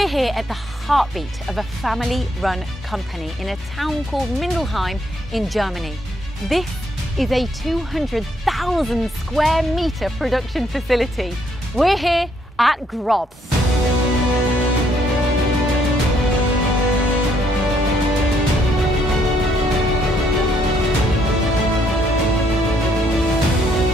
We're here at the heartbeat of a family-run company in a town called Mindelheim in Germany. This is a 200,000 square metre production facility. We're here at Grob.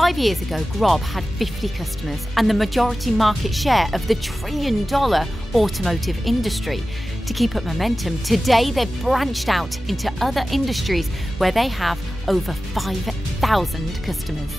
Five years ago, Grob had 50 customers and the majority market share of the trillion dollar automotive industry. To keep up momentum, today they've branched out into other industries where they have over 5,000 customers.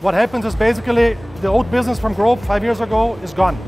What happens is basically the old business from Grob five years ago is gone.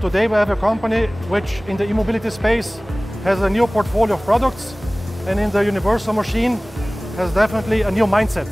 Today we have a company which in the e-mobility space has a new portfolio of products and in the universal machine has definitely a new mindset.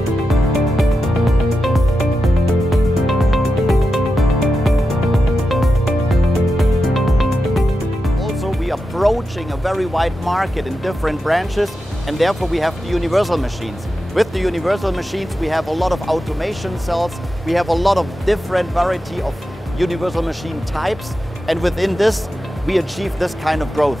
Also, we are approaching a very wide market in different branches and therefore we have the universal machines. With the universal machines we have a lot of automation cells, we have a lot of different variety of universal machine types and within this we achieve this kind of growth.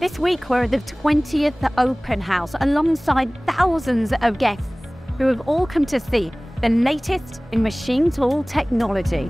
This week we're at the 20th Open House alongside thousands of guests who have all come to see the latest in machine tool technology.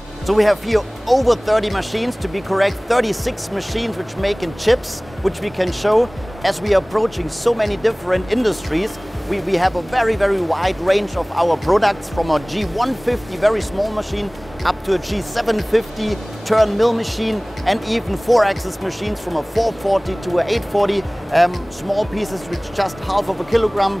So we have here over 30 machines, to be correct, 36 machines which make in chips, which we can show as we are approaching so many different industries. We, we have a very, very wide range of our products from a G150 very small machine up to a G750 turn mill machine and even four axis machines from a 440 to a 840 um, small pieces which just half of a kilogram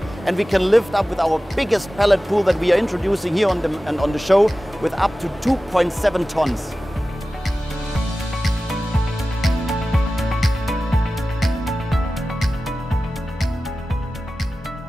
and we can lift up with our biggest pallet pool that we are introducing here on the, on the show with up to 2.7 tons.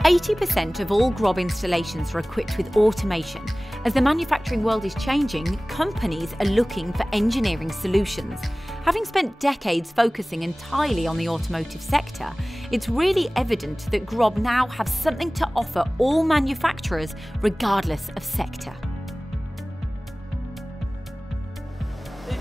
80% of all Grob installations are equipped with automation. As the manufacturing world is changing, companies are looking for engineering solutions. Having spent decades focusing entirely on the automotive sector, it's really evident that Grob now have something to offer all manufacturers, regardless of sector.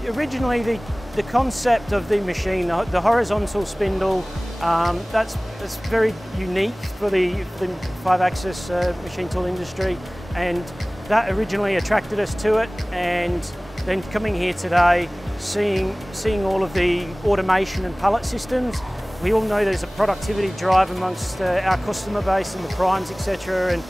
Originally, the, the concept of the machine, the horizontal spindle, um, that's, that's very unique for the, the five-axis uh, machine tool industry and that originally attracted us to it and then coming here today, seeing, seeing all of the automation and pallet systems, we all know there's a productivity drive amongst uh, our customer base and the primes, etc. And,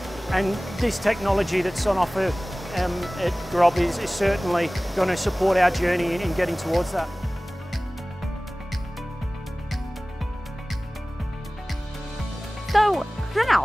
and this technology that's on offer um, at Grob is, is certainly going to support our journey in, in getting towards that.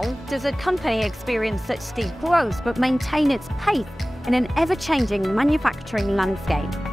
How does a company experience such steep growth but maintain its pace in an ever-changing manufacturing landscape?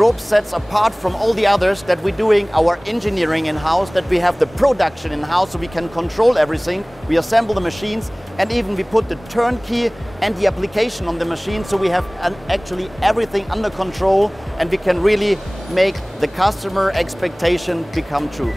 Grob sets apart from all the others that we're doing our engineering in-house, that we have the production in-house so we can control everything. We assemble the machines and even we put the turnkey and the application on the machine so we have actually everything under control and we can really make the customer expectation become true.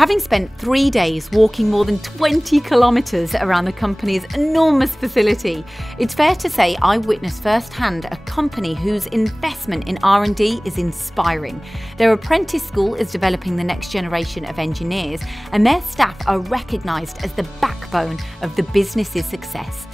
Having spent three days walking more than 20 kilometres around the company's enormous facility, it's fair to say I witnessed firsthand a company whose investment in R&D is inspiring. Their apprentice school is developing the next generation of engineers, and their staff are recognised as the backbone of the business's success.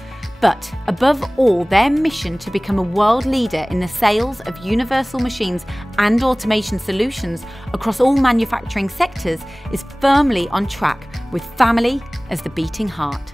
But above all, their mission to become a world leader in the sales of universal machines and automation solutions across all manufacturing sectors is firmly on track with family as the beating heart.